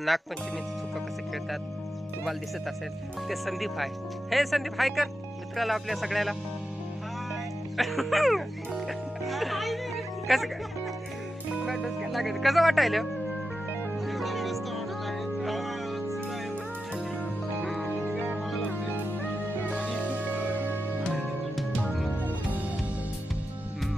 नागपंचमी चुका कसे खेळतात तुम्हाला दिसत असेल ते संदीप आहे हे संदीप हाय कर. मित्राला आपल्या सगळ्याला. कस कस कसं वाटायला?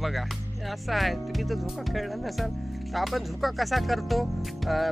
बघा. असं आहे. तुम्ही जर झोका खेळला नसाल. तर आपण झोका कसा करतो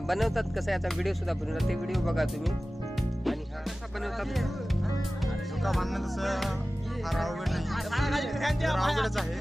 बनवतात कसं याचा व्हिडिओ सुद्धा बनवतात ते व्हिडिओ बघा तुम्ही. आणि हा कसा बनवतात? झोका बांधणं तसं फार अवघड नाही. अवघडच आहे.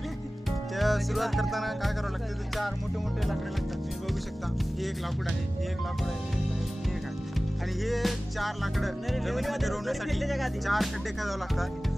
त्या सुरुवात करताना काय करावं लागतं? तर चार मोठे मोठे लाकडे लागतात. तुम्ही बघू शकता. हे एक लाकूड आहे. हे एक लाकूड आहे. हे एक आहे. आणि हे चार लाकडं जमिनीमध्ये रोवण्यासाठी चार खड्डे खाजावं लागतात.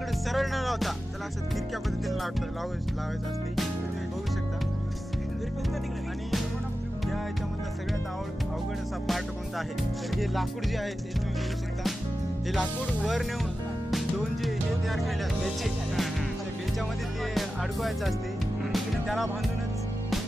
तिकडे सरळ न लावता त्याला असं तिरक्या पद्धतीने लाकडं लाव लावायचं असते तुम्ही बघू शकता. आणि या याच्यामधला सगळ्यात आवड अवघड असा पार्ट कोणता आहे? तर हे लाकूड जे आहे ते तुम्ही बघू शकता. हे लाकूड वर नेऊन दोन जे हे तयार केले बेचे. त्या बेच्यामध्ये ते अडकवायचं असते. त्याला बांधूनच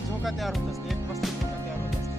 झोका तयार होत असते. एक मस्त झोका तयार होत असते.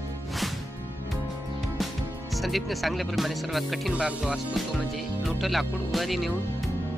संदीपने सांगल्याप्रमाणे सर्वात कठीण भाग जो असतो तो म्हणजे मोठं लाकूड वरी नेऊन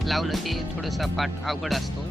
लावणं ते थोडंसं पाठ अवघड असतो.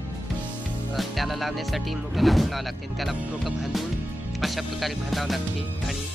त्याला लावण्यासाठी मोठं लाकूड लावावं लागते. आणि त्याला मोठं बांधून अशा प्रकारे बांधावं लागते आणि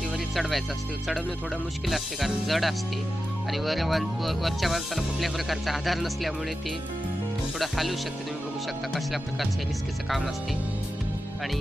ते वरी चढवायचं असते. चढवणं थोडं मुश्किल असते कारण जड असते आणि वर वरच्या माणसाला कुठल्या प्रकारचा आधार नसल्यामुळे ते थोडं हालू शकते. तुम्ही बघू शकता कसल्या प्रकारचं हे रिस्कीचं काम असते. आणि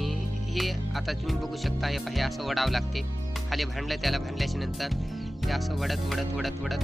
हे आता तुम्ही बघू शकता हे हे असं वडावं लागते. खाली भांडलं त्याला भांडल्याच्या नंतर ते असं वडत वडत वडत वडत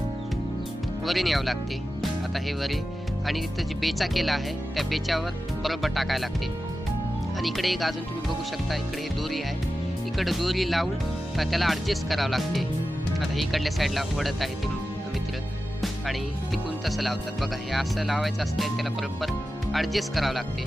वरी न्यावं लागते. आता हे वरी आणि तिथं जे बेचा केला आहे त्या बेचावर बरोबर टाकायला लागते. आणि इकडे एक अजून तुम्ही बघू शकता इकडे हे दोरी आहे. इकडे दोरी लावून त्याला ॲडजस्ट करावं लागते. आता हे इकडल्या साईडला वडत आहे ते मित्र. आणि तिकून तसं लावतात. बघा हे असं लावायचं असतं त्याला बरोबर ॲडजस्ट करावं लागते.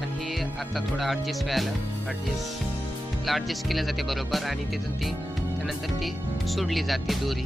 आणि हे आता थोडं ॲडजस्ट व्हायला ॲडजस्ट ॲडजस्ट केलं जाते बरोबर. आणि तिथून ती त्यानंतर ती सोडली जाते दोरी.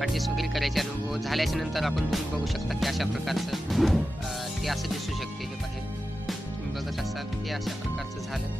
ॲडजस्ट वगैरे करायचे आणि झाल्याच्यानंतर आपण तुम्ही बघू शकता की अशा प्रकारचं ते असं दिसू शकते हे बाहेर. तुम्ही बघत असाल हे अशा प्रकारचं झालं.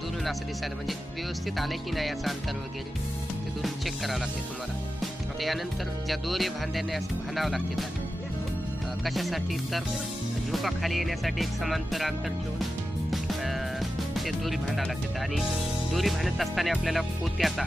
दुरून असं दिसायला म्हणजे व्यवस्थित आलं की नाही याचं अंतर वगैरे ते दुरून चेक करावं लागते तुम्हाला. आता यानंतर ज्या दोरे बांधण्याने बांधावं लागते कशासाठी? तर झोपा खाली येण्यासाठी एक समांतर अंतर ठेवून ते दोरी बांधावं लागते. आणि दोरी बांधत असताना आपल्याला पोत्याचा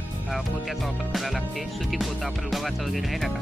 पोत्याचा वापर करावा लागते. सुती पोतं आपण गव्हाचं वगैरे आहे ना का?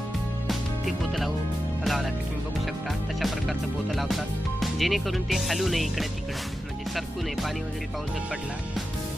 ते पोतं लावू लावावं लागते. तुम्ही बघू शकता तशा प्रकारचं पोतं लावतात. जेणेकरून ते हलू नये इकडे तिकडे. म्हणजे सरकू नये. पाणी वगैरे पाऊस जर पडला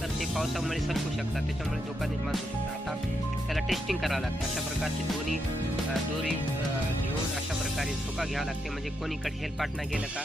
तर ते पावसामुळे सरकू शकतात. त्याच्यामुळे धोका निर्माण होऊ शकतात आता त्याला टेस्टिंग करावं लागतं. अशा प्रकारची दोरी दोरी घेऊन अशा प्रकारे धोका घ्यावा लागते. म्हणजे कोणीकडे हेल्प पाटणं गेलं का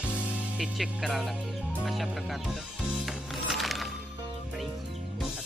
ते चेक करावं लागते. अशा प्रकारचं.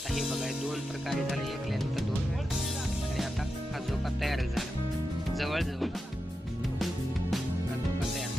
आता हे बघा दोन प्रकारे झाले. एकल्यानंतर दोन आणि आता हा झोका तयार झाला. जवळजवळ. हा झोका तयार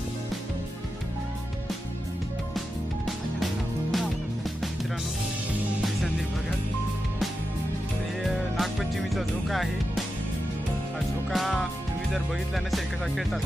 मित्रांनो संदीप भगत. हे नागपंचमीचा झोका आहे. हा झोका तुम्ही जर बघितला नसेल कसा खेळतात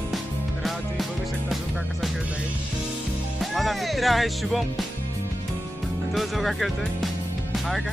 तर हा तुम्ही बघू शकता झोका कसा खेळत आहे. माझा मित्र आहे शुभम. तो झोका खेळतोय. का?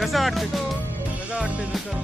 कसं वाटतं कसं वाटतं झोका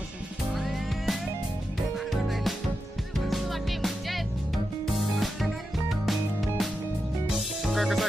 कसा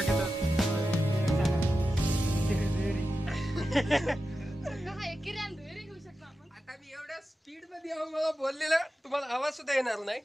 आता मी एवढ्या स्पीडमध्ये मला बोललेलं तुम्हाला आवाज सुद्धा येणार नाही.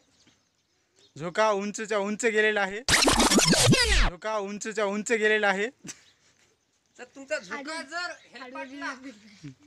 झोका उंचच्या उंच गेलेला आहे. झोका उंचच्या उंच गेलेला आहे. तर तुमचा झोका जर help वाटला,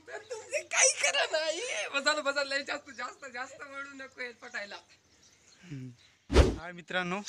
तर तुमचे काही करा नाही. बसाल बसाल लय जास्त जास्त जास्त वळू नको हेल्प पटायला हाय मित्रांनो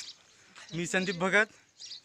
मी संदीप भगत.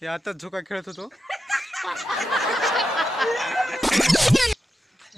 हे आताच झोका खेळत होतो.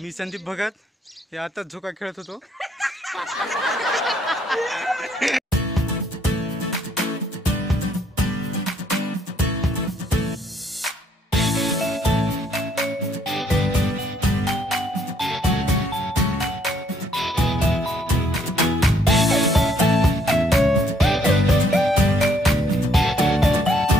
मी संदीप भगत. हे आताच झोका खेळत होतो.